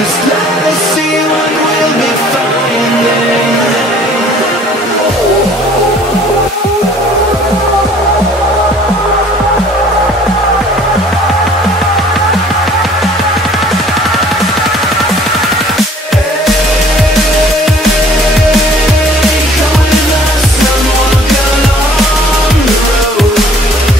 attention,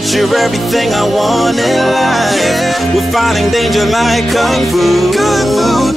But you're everything I want in life. Yeah. We're fighting danger like kung fu. Kung fu.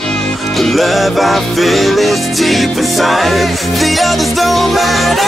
The love I feel is deep inside. The others don't matter.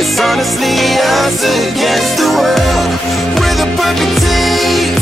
It's honestly us against the world. We're the perfect team.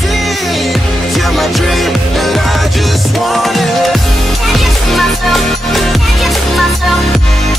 You're my dream, and I just want it. Can't get to myself. Can't get to myself.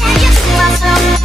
Can't get to myself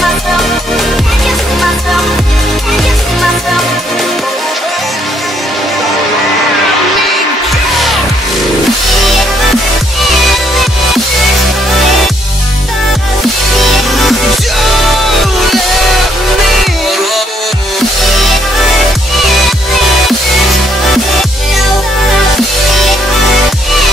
myself, can't myself, can't myself.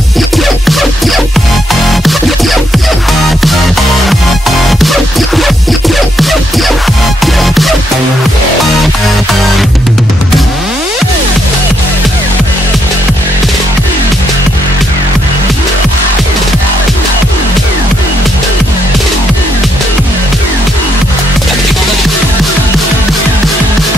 Yeah.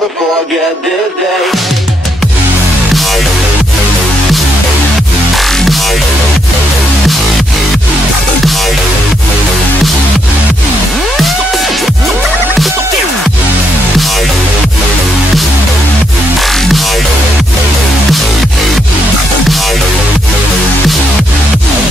Forget this day.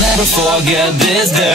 Never forget this day